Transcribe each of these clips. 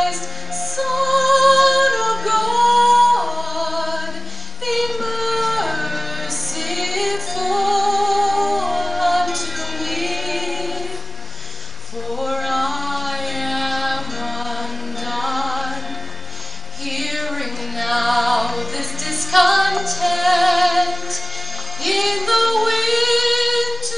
Christ, Son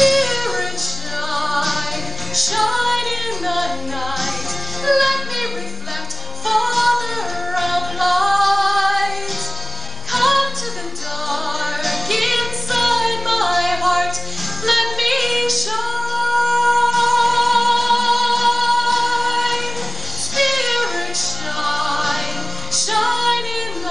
Yeah.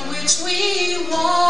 Which we walk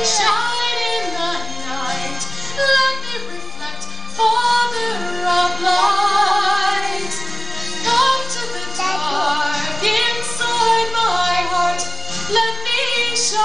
Shine in the night, let me reflect, Father of light. Come to the dark inside my heart, let me shine.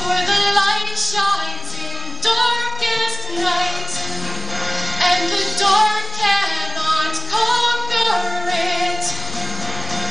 For the light shines in darkest night, and the dark cannot conquer it.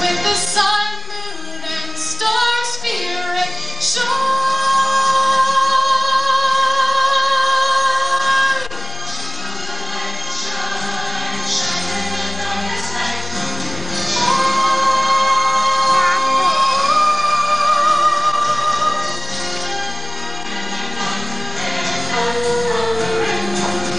With the sun.